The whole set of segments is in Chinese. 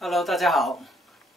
Hello，大家好。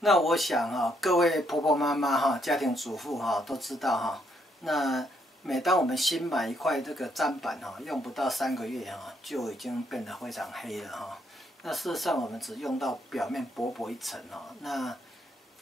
那我想哈，各位婆婆妈妈哈，家庭主妇哈，都知道哈。那每当我们新买一块这个砧板哈，用不到三个月哈，就已经变得非常黑了哈。那事实上我们只用到表面薄薄一层哈，那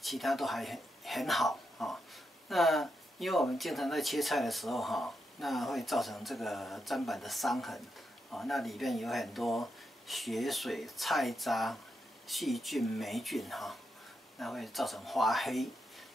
其他都还很很好啊。那因为我们经常在切菜的时候哈，那会造成这个砧板的伤痕啊，那里面有很多血水、菜渣、细菌、霉菌哈。那会造成花黑，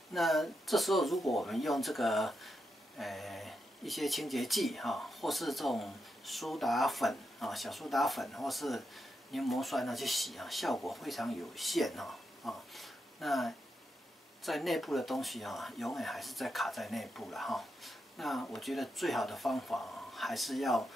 那这时候如果我们用这个，呃，一些清洁剂哈，或是这种苏打粉啊，小苏打粉，或是柠檬酸呢去洗啊，效果非常有限哈啊。那在内部的东西啊，永远还是在卡在内部了哈。那我觉得最好的方法啊，还是要，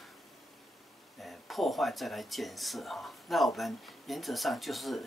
呃，破坏再来建设哈。那我们原则上就是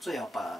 最好把。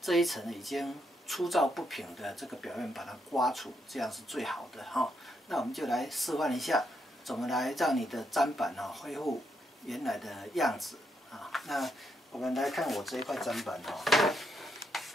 这一层已经粗糙不平的这个表面，把它刮除，这样是最好的哈。那我们就来示范一下，怎么来让你的砧板恢复原来的样子啊。那我们来看我这一块砧板哈。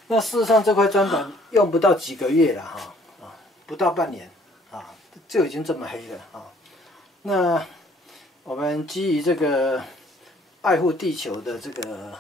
那事实上这块砧板用不到几个月了哈，啊，不到半年啊，就已经这么黑了啊。那我们基于这个爱护地球的这个。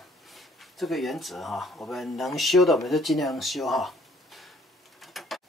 这个原则哈，我们能修的我们就尽量修哈。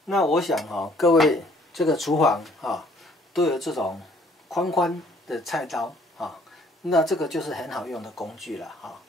那我想哈，各位这个厨房哈都有这种宽宽的菜刀哈，那这个就是很好用的工具了哈。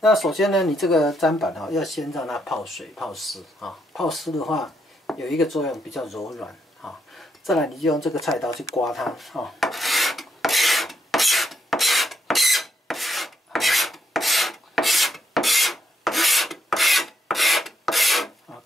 那首先呢，你这个砧板哈要先让它泡水泡湿啊，泡湿的话有一个作用比较柔软哈。再来你就用这个菜刀去刮它哈。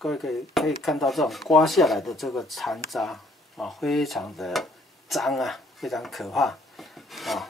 各位可以可以看到这种刮下来的这个残渣啊，非常的脏啊，非常可怕啊。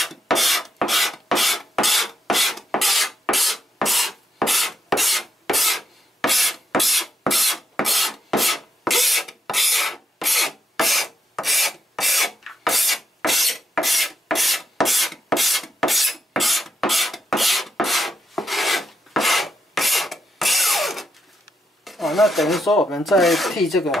那等于说，我们在替这个哈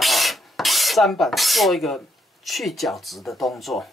砧板做一个去角质的动作。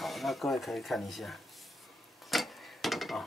好，那各位可以看一下，啊，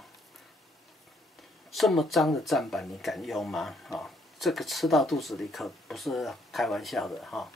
这么脏的砧板你敢用吗？啊，这个吃到肚子里可不是开玩笑的哈。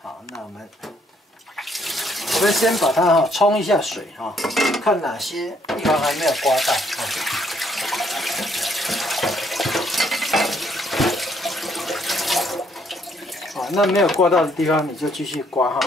好，那我们我们先把它哈冲一下水哈，看哪些地方还没有刮到。好，那没有刮到的地方你就继续刮哈。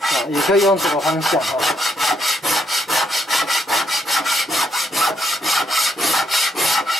啊，也可以用这个方向哈。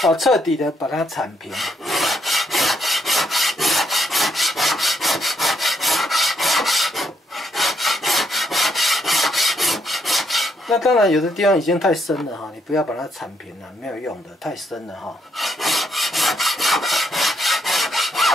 好，彻底的把它铲平。那当然，有的地方已经太深了哈，你不要把它铲平了，没有用的，太深了哈。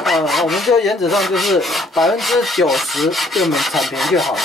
啊，我们就原则上就是百分之九十就们铲平就好了。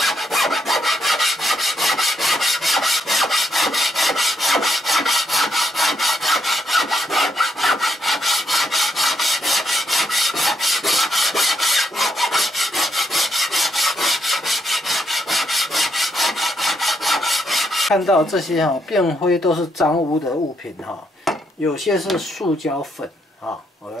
看到这些哈，变灰都是脏污的物品哈，有些是塑胶粉哈，我来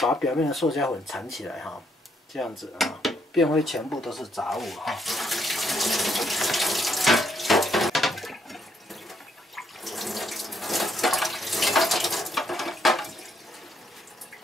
把表面的塑胶粉缠起来哈，这样子啊，变灰全部都是杂物哈。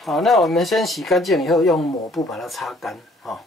好，那我们先洗干净以后，用抹布把它擦干哈。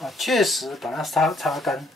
啊，确实把它擦擦干。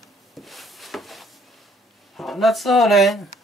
好，那之后呢？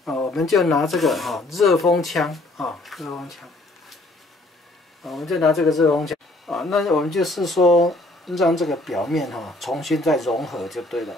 啊，我们就拿这个哈热风枪啊，热风枪。啊，我们就拿这个热风枪啊，那我们就是说让这个表面哈重新再融合就对了。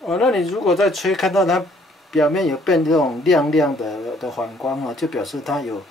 哦，那你如果在吹看到它表面有变这种亮亮的的反光啊，就表示它有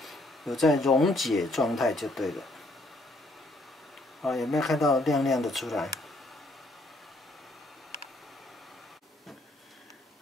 有在溶解状态就对了。啊，有没有看到亮亮的出来？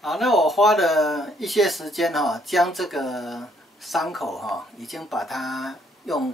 好，那我花了一些时间哈，将这个伤口哈，已经把它用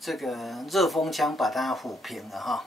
这个热风枪把它抚平了哈。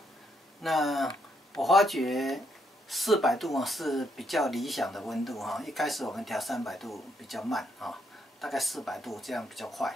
那我发觉。四百度啊是比较理想的温度哈，一开始我们调三百度比较慢啊，大概四百度这样比较快。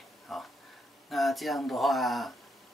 那这样的话，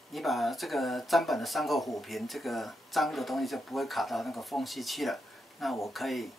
你把这个砧板的伤口抚平，这个脏的东西就不会卡到那个缝隙去了。那我可以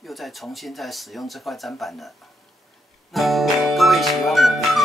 又再重新再使用这块砧板了。那如果各位喜欢我的。